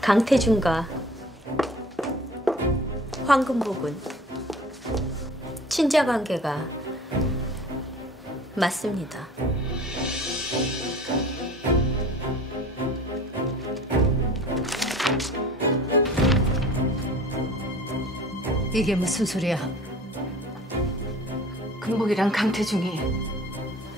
강태준과 황금복은 친자 관계가 맞습니다. 이게 무슨 소리야? 금복이랑 강태중이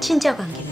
친자 관계입니다.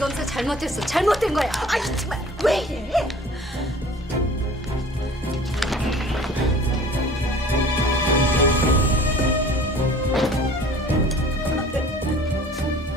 이 검사 잘못했어. 잘못된 거야. 아이 정말 왜 이래?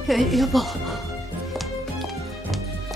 여, 여보.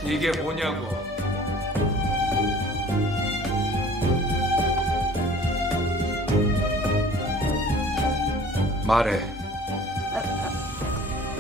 이게 뭐냐고. 말해.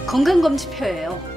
건강검진표예요.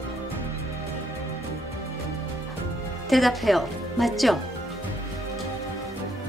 대답해요. 맞죠?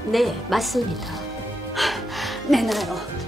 네, 맞습니다. 내놔요.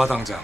나와 당장.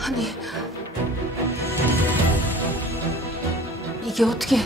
아니. 이게 어떻게...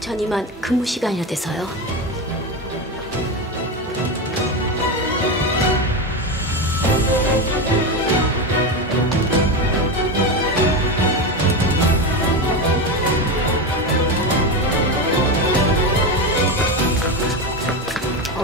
전 이만 근무 시간이라 돼서요.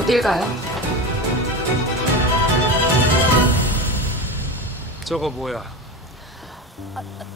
어딜 가요? 저거 뭐야?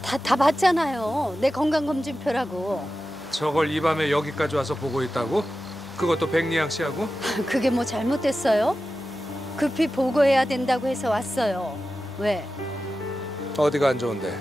다, 다 봤잖아요. 내 건강검진표라고. 저걸 이 밤에 여기까지 와서 보고 있다고? 그것도 백리양 씨하고? 그게 뭐 잘못됐어요? 급히 보고해야 된다고 해서 왔어요. 왜? 어디가 안 좋은데?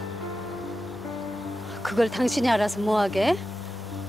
그걸 당신이 알아서 뭐하게?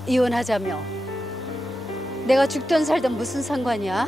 이혼하자며. 내가 죽든 살든 무슨 상관이야?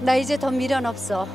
나 이제 더 미련 없어.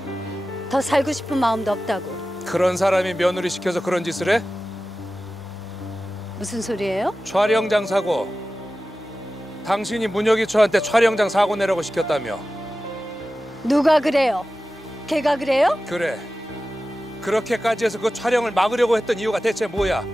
더 살고 싶은 마음도 없다고. 그런 사람이 며느리 시켜서 그런 짓을 해? 무슨 소리예요? 촬영장 사고. 당신이 문혁이 처한테 촬영장 사고 내라고 시켰다며. 누가 그래요? 걔가 그래요? 그래. 그렇게까지 해서 그 촬영을 막으려고 했던 이유가 대체 뭐야?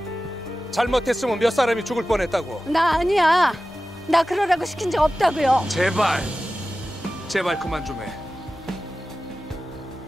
잘못했으면 몇 사람이 죽을 뻔했다고. 나 아니야. 나 그러라고 시킨 적 없다고요. 제발, 제발 그만 좀 해.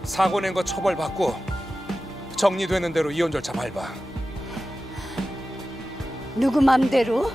사고 낸 거 처벌받고 정리되는 대로 이혼 절차 밟아. 누구 맘대로?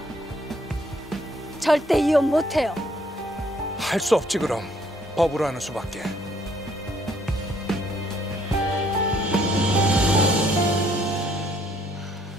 절대 이혼 못해요. 할 수 없지 그럼. 법으로 하는 수밖에.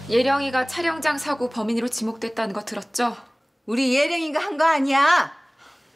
예령이가 촬영장 사고 범인으로 지목됐다는 거 들었죠? 우리 예령이가 한 거 아니야?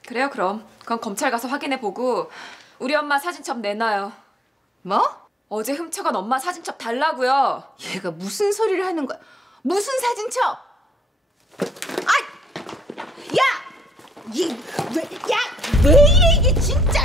그래요 그럼 그건 검찰 가서 확인해 보고 우리 엄마 사진첩 내놔요 뭐? 어제 훔쳐간 엄마 사진첩 달라고요 얘가 무슨 소리를 하는 거야? 무슨 사진첩? 아, 야, 이왜 야, 왜 이래 이게 진짜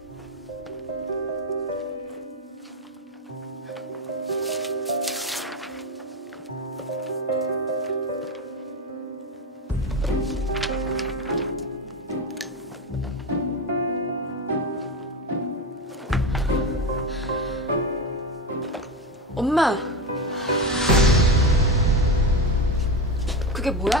그게 뭐야?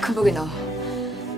금복이 너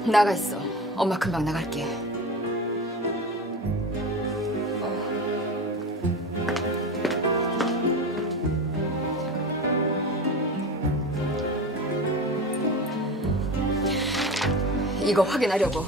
나가 있어 엄마 금방 나갈게 이거 확인하려고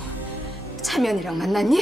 차면이랑 만났니?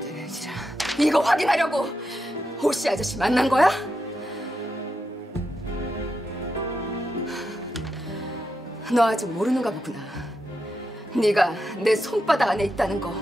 돼지라 이거 확인하려고 호씨 아저씨 만난 거야? 너 아직 모르는가 보구나. 네가 내 손바닥 안에 있다는 거.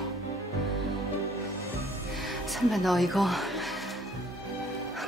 설마 너 이거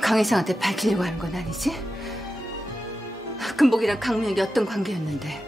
강혜성한테 밝히려고 하는 건 아니지? 금복이랑 강민혁이 어떤 관계였는데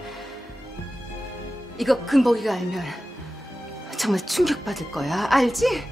이거 금복이가 알면 정말 충격받을 거야. 알지?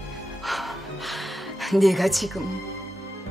네가 지금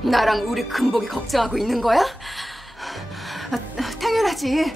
나랑 우리 금복이 걱정하고 있는 거야? 아, 당연하지.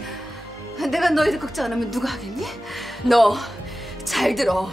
내가 너희들 걱정 안 하면 누가 하겠니? 너 잘 들어.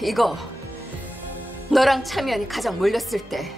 이거 너랑 참여연이 가장 몰렸을 때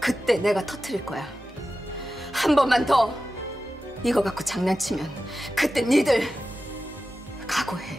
그때 내가 터트릴 거야. 한 번만 더 이거 갖고 장난치면 그때 니들 각오해.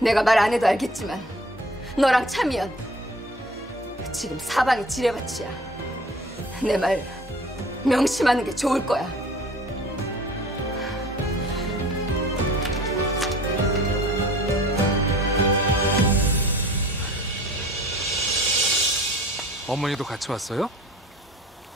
내가 말 안 해도 알겠지만 너랑 참이연 지금 사방이 지뢰밭이야. 내 말 명심하는 게 좋을 거야. 어머니도 같이 왔어요?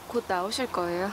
곧 나오실 거예요.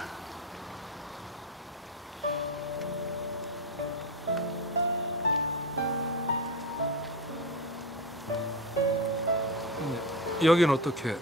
여긴 어떻게?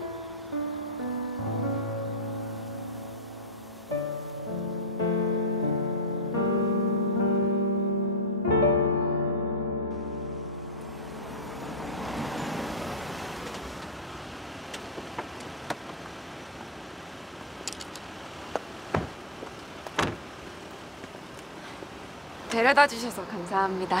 데려다 주셔서 감사합니다.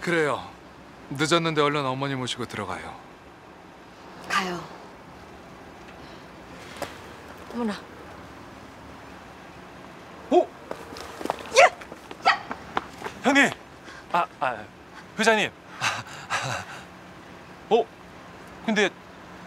그래요. 늦었는데 얼른 어머니 모시고 들어가요. 가요. 어머나. 오! 형님! 아, 아, 회장님. 어? 근데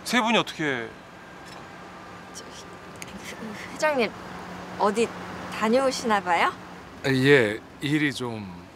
세 분이 어떻게 회장님 어디 다녀오시나 봐요? 예, 일이 좀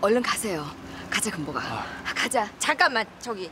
얼른 가세요. 가자 금복아. 아. 가자. 잠깐만 저기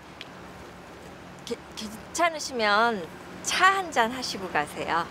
게- 괜찮으시면 차 한 잔 하시고 가세요.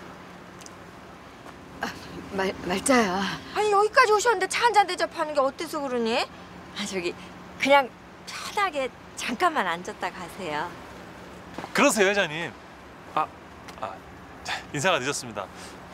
말 말자야. 아니 여기까지 오셨는데 차 한 잔 대접하는 게 어때서 그러니? 아 저기 그냥 편하게 잠깐만 앉았다 가세요. 그러세요, 회장님? 아, 아, 인사가 늦었습니다.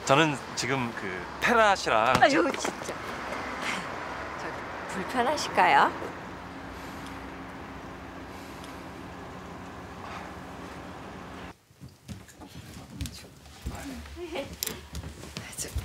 저는 지금 그 테라 씨랑 아유 진짜. 저기 불편하실까요?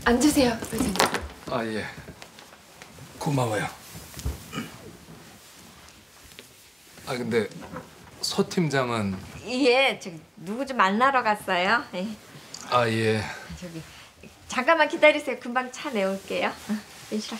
앉으세요, 회장님. 아 예. 고마워요. 아 근데 서 팀장은 예, 저기 누구 좀 만나러 갔어요. 예. 아 예. 저기 잠깐만 기다리세요. 금방 차 내올게요. 어, 민실아.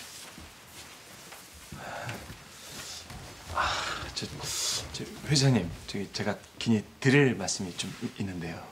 저, 저 회장님, 저기 제가 긴히 드릴 말씀이 좀 이- 있는데요.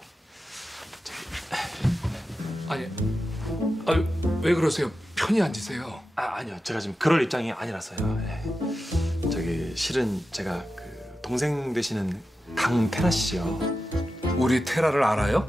아니, 아유 왜 그러세요? 편히 앉으세요. 아, 아니요, 제가 지금 그럴 입장이 아니라서요. 예. 저기 실은 제가 그 동생 되시는 강테라 씨요. 우리 테라를 알아요?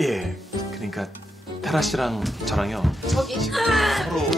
예, 그러니까 테라 씨랑 저랑요. 저기 서로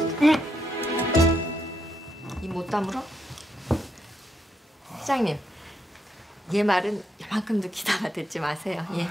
이못 다물어? 회장님, 얘 말은 이만큼도 귀담아 듣지 마세요. 예. 예.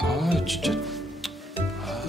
아 진짜 아,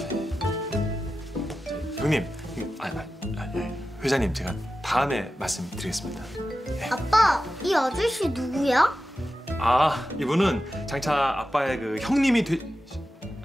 형님 아, 아, 아, 예. 회장님 제가 다음에 말씀드리겠습니다 아빠, 이 아저씨 누구야? 아 이분은 장차 아빠의 그 형님이 되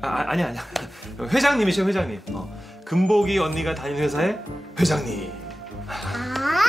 아, 아, 아니 아니야 회장님이셔 회장님 어, 금복이 언니가 다니는 회사의 회장님 아,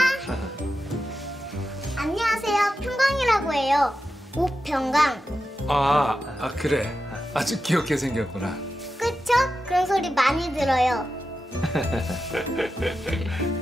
안녕하세요. 평강이라고 해요. 옥평강. 아, 아 그래. 아주 귀엽게 생겼구나. 그쵸? 그런 소리 많이 들어요.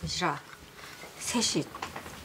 민실아, 셋이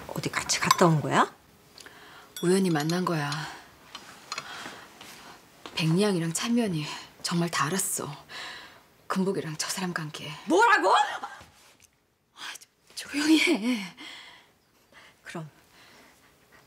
어디 같이 갔다 온 거야? 우연히 만난 거야. 백리양이랑 참연이 정말 다 알았어. 금복이랑 저 사람 관계. 뭐라고? 조용히 해. 그럼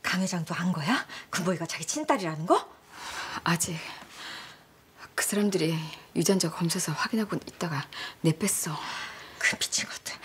강 회장도 안 거야? 금보이가 자기 친딸이라는 거? 아직 그 사람들이 유전자 검사서 확인하고 있다가 내뺐어. 그 미친 것들.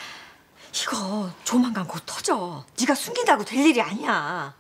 이거 조만간 곧 터져. 네가 숨긴다고 될 일이 아니야.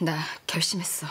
나 결심했어.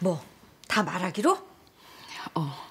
뭐, 다 말하기로? 어.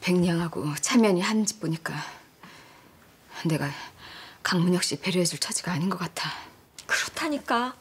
백냥하고 차면이 한집 보니까 내가 강문혁 씨 배려해줄 처지가 아닌 것 같아. 그렇다니까.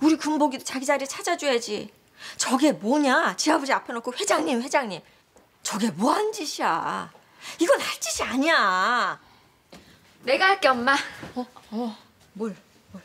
우리 금복이도 자기 자리 찾아줘야지. 저게 뭐냐? 지 아버지 앞에 놓고 회장님, 회장님. 저게 뭐한 짓이야? 이건 할 짓이 아니야. 내가 할게 엄마. 어, 어, 뭘, 뭘.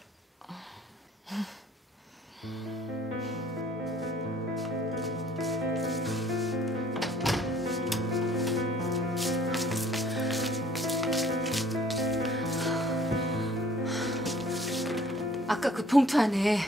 아까 그 봉투 안에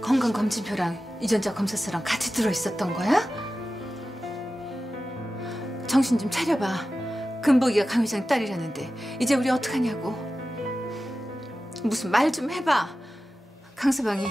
건강검진표랑 유전자 검사서랑 같이 들어있었던 거야? 정신 좀 차려봐. 금복이가 강 회장 딸이라는데 이제 우리 어떡하냐고. 무슨 말 좀 해봐. 강서방이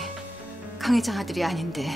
강 회장 아들이 아닌데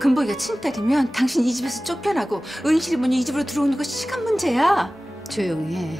금복이가 친딸이면 당신 이 집에서 쫓겨나고 은실이 뭐니 이 집으로 들어오는 거 시간 문제야. 조용히 해.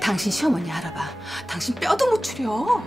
당신 시어머니 알아봐. 당신 뼈도 못 추려.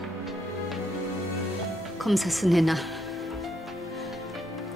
검사서 내놔.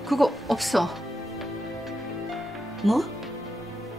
그거 없어. 뭐?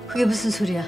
그게 무슨 소리야?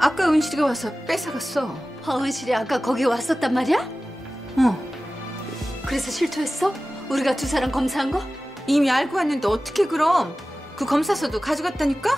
아까 은실이가 와서 뺏어갔어. 허은실이 아까 거기 왔었단 말이야? 어. 그래서 실토했어? 우리가 두 사람 검사한 거? 이미 알고 왔는데 어떻게 그럼? 그 검사서도 가져갔다니까?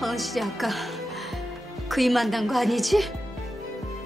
허은실이 아까 그 입만 단 거 아니지?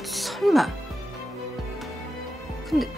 설마. 근데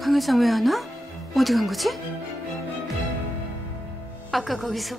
강 회장 왜 안 와? 어디 간 거지? 아까 거기서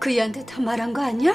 그 이한테 다 말한 거 아니야?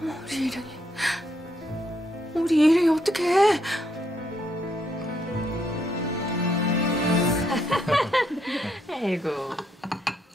우리 예령이 우리 예령이 어떡해? 아이고.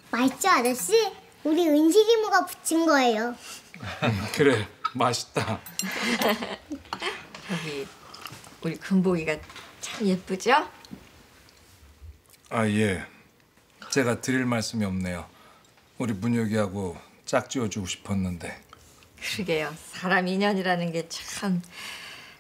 맛있죠, 아저씨? 우리 은식 이모가 부친 거예요. 그래 맛있다. 여기 우리 금복이가 참 예쁘죠? 아 예. 제가 드릴 말씀이 없네요. 우리 문혁이하고 짝지어주고 싶었는데 그러게요. 사람 인연이라는 게 참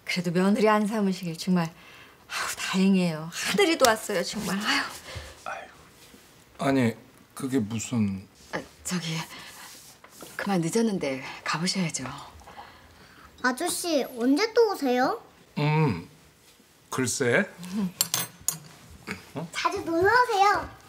그래도 며느리 안 삼으시길 정말 아우 다행이에요. 하늘이 도왔어요 정말. 아유. 아니 그게 무슨 아, 저기 그만 늦었는데 가보셔야죠. 아저씨, 언제 또 오세요? 음 글쎄 자주 놀러 오세요.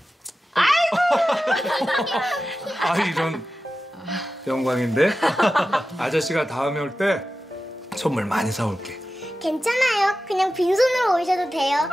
아 이런 영광인데 아저씨가 다음에 올 때 선물 많이 사올게. 괜찮아요. 그냥 빈손으로 오셔도 돼요.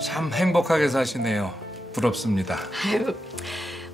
참 행복하게 사시네요. 부럽습니다. 아유.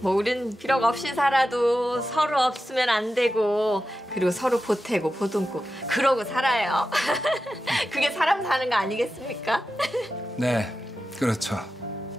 뭐 우린 비록 없이 살아도 서로 없으면 안 되고 그리고 서로 보태고 보듬고 그러고 살아요. 그게 사람 사는 거 아니겠습니까? 네, 그렇죠.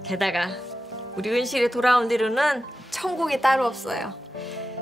게다가 우리 은실이 돌아온 뒤로는 천국이 따로 없어요.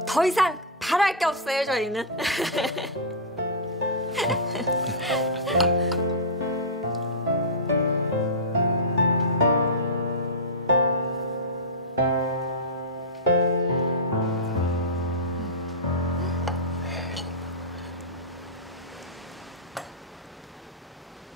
더 이상 바랄 게 없어요 저희는.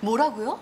뭐라고요?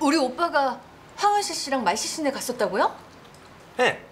우리 오빠가 황은실 씨랑 말시신에 갔었다고요? 네.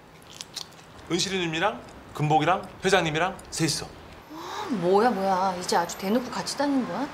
은실이님이랑 금복이랑 회장님이랑 셋이서. 뭐야 뭐야 이제 아주 대놓고 같이 다니는 거야?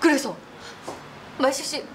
그래서 말시 씨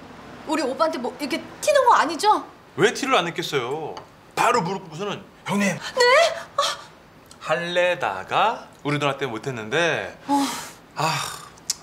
우리 오빠한테 뭐 이렇게 티는 거 아니죠? 왜 티를 안 냈겠어요? 바로 무릎 꿇고서는 형님. 네? 할래다가 우리 누나 때문에 못했는데 아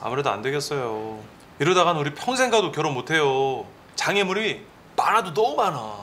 아무래도 안 되겠어요. 이러다간 우리 평생 가도 결혼 못해요. 장애물이 많아도 너무 많아.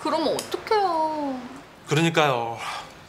그러면 어떡해요 그러니까요.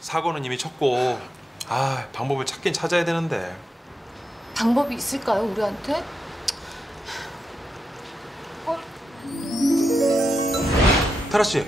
사고는 이미 쳤고 아 방법을 찾긴 찾아야 되는데 방법이 있을까요 우리한테? 타라 씨.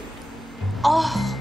아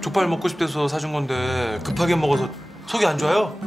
족발 먹고 싶대서 사준 건데 급하게 먹어서 속이 안 좋아요?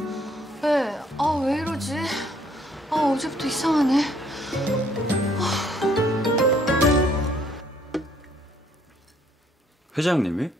왜? 아왜 이러지? 아 어제부터 이상하네. 회장님이?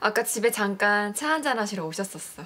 아까 집에 잠깐 차 한잔 하시러 오셨었어.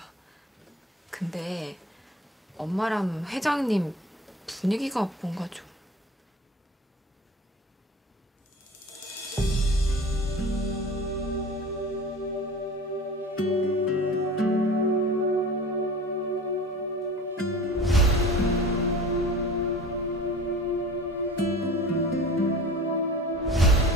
근데 엄마랑 회장님 분위기가 뭔가 좀.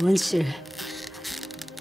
원실,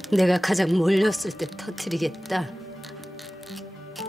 내가 가장 몰렸을 때 터트리겠다.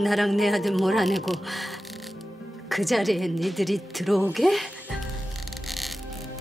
나랑 내 아들 몰아내고 그 자리에 니들이 들어오게?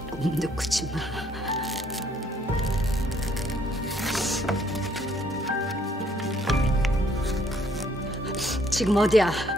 꿈도 꾸지 마. 지금 어디야?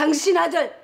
당신 아들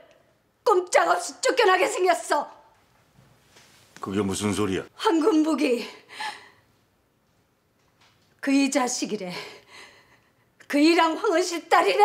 꼼짝없이 쫓겨나게 생겼어. 그게 무슨 소리야? 황금복이 그이 자식이래. 그이랑 황은실 딸이래.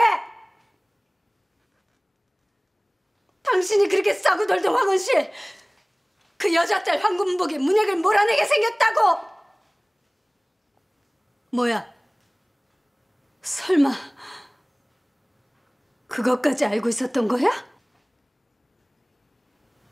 당신이 그렇게 싸고 돌던 황은실 그 여자 딸 황금복이 문혁을 몰아내게 생겼다고. 뭐야? 설마 그것까지 알고 있었던 거야?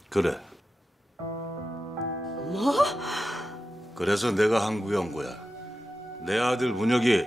그래. 뭐? 그래서 내가 한국에 온 거야. 내 아들 문혁이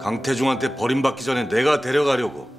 강태중한테 버림받기 전에 내가 데려가려고.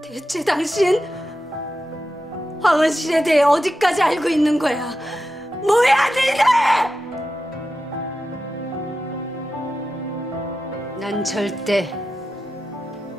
대체 당신 황은실에 대해 어디까지 알고 있는 거야? 뭐야 니들! 난 절대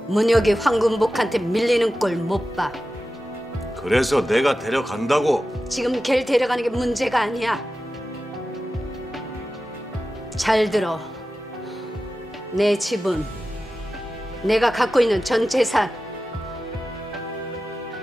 문혁이 황금복한테 밀리는 꼴 못 봐. 그래서 내가 데려간다고. 지금 걔를 데려가는 게 문제가 아니야. 잘 들어. 내 집은 내가 갖고 있는 전 재산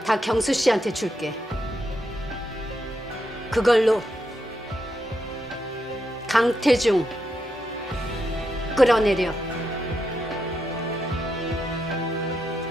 다 경수 씨한테 줄게. 그걸로 강태중 끌어내려.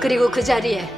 그리고 그 자리에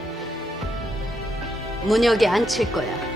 문혁이 앉힐 거야.